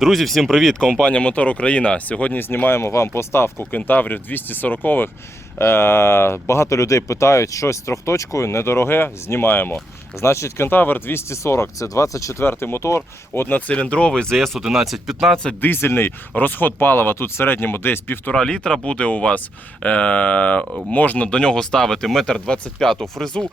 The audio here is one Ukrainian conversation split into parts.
Друзі, всім привіт! Компанія Мотор Україна. Сьогодні знімаємо вам поставку кентаврів 240-х. Е, багато людей питають, щось з трьохточкою, недороге, знімаємо. Значить, кентавр 240 це 24-й мотор, одноциліндровий ZS 1115, дизельний розход палива тут в середньому десь 1,5 літра буде у вас. Е, можна до нього ставити 1,25 м фрезу,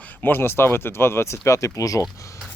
можна ставити 2,25 плужок.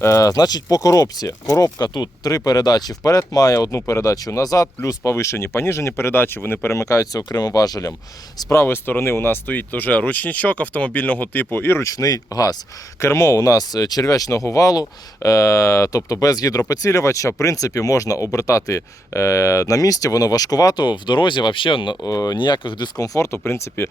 Е, значить, по коробці. Коробка тут три передачі вперед має, одну передачу назад, плюс повишені, поніжені передачі, вони перемикаються окремим важелем. З правої сторони у нас стоїть вже ручничок автомобільного типу і ручний газ. Кермо у нас е, черв'ячного валу, е, тобто без гідропоцілювача. В принципі, можна обертати е, на місці, воно важкувато. В дорозі взагалі ніяких дискомфорту в принципі,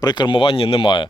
при кермуванні немає.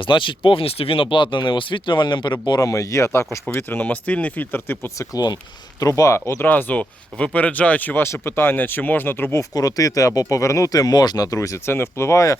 Значить, повністю він обладнаний освітлювальними переборами. Є також повітряно-мастильний фільтр типу циклон. Труба одразу випереджаючи ваше питання, чи можна трубу вкоротити або повернути, можна, друзі. Це не впливає.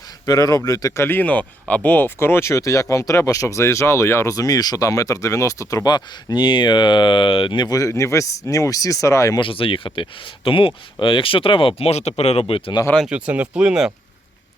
Перероблюєте каліно або вкорочуєте, як вам треба, щоб заїжджало. Я розумію, що там метр 90 труба ні, е, ні, ні, весь, ні у всі сараї може заїхати. Тому, е, якщо треба, можете переробити. На гарантію це не вплине.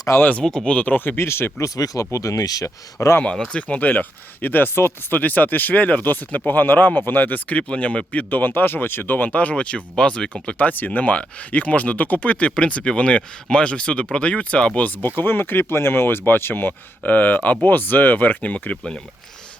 Але звуку буде трохи більше і плюс вихлоп буде нижче. Рама на цих моделях йде 110-й швеллер, досить непогана рама. Вона йде з кріпленнями під довантажувачі. Довантажувачів в базовій комплектації немає. Їх можна докупити. В принципі, вони майже всюди продаються або з боковими кріпленнями, ось бачимо, е, або з верхніми кріпленнями.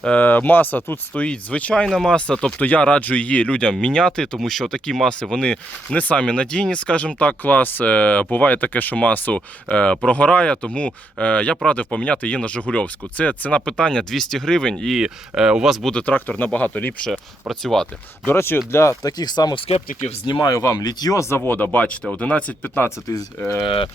Е, Маса тут стоїть звичайна маса, тобто я раджу її людям міняти, тому що такі маси вони не самі надійні, скажімо так, клас. Е, Буває таке, що масу е, прогорає, тому я б радив поміняти її на Жигульовську. Це ціна питання 200 гривень, і у вас буде трактор набагато ліпше працювати. До речі, для таких самих скептиків знімаю вам літьо з завода, бачите, 11-15 е,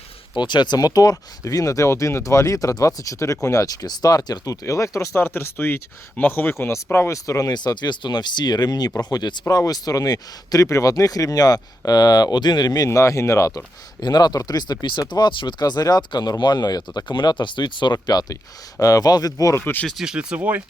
Получається мотор, він іде 1,2 літра, 24 конячки. Стартер тут електростартер стоїть, маховик у нас з правої сторони, соответственно, всі ремні проходять з правої сторони, три приводних ремня, е, один ремінь на генератор. Генератор 350 Вт, швидка зарядка, нормально. Акумулятор стоїть 45 Е, Вал відбору тут 6-шліцевий.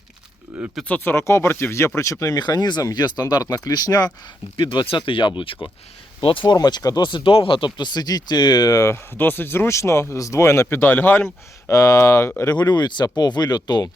540 обертів, є причепний механізм, є стандартна клішня під 20 яблучко. Платформочка досить довга, тобто сидіть е, досить зручно, здвоєна педаль гальм, е, регулюється по вильоту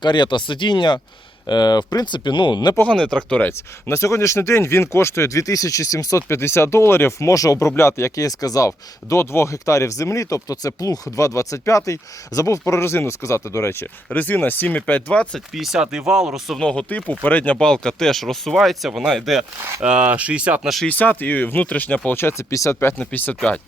карета сидіння. Е, В принципі, ну, непоганий тракторець. На сьогоднішній день він коштує 2750 доларів. Може обробляти, як я і сказав, до 2 гектарів землі, тобто це плуг 2,25. Забув про резину сказати, до речі. Резина 7,520, 50 вал розсувного типу. Передня балка теж розсувається, вона йде е, 60 на 60 і внутрішня, виходить, 55 на 55.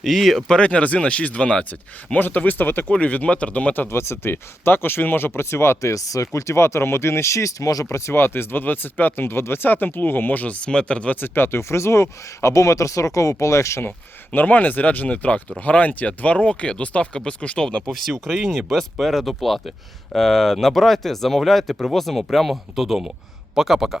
І передня резина 6,12. Можете виставити колію від 1 до 1,20 м. Також він може працювати з культиватором 1,6, може працювати з 2,25, 2,20 плугом, може з 1,25 м фрезою або 1,40 м полегшену. Нормальний заряджений трактор. Гарантія 2 роки, доставка безкоштовна по всій Україні без передоплати. Е, набирайте, замовляйте, привозимо прямо додому. Пока-пока.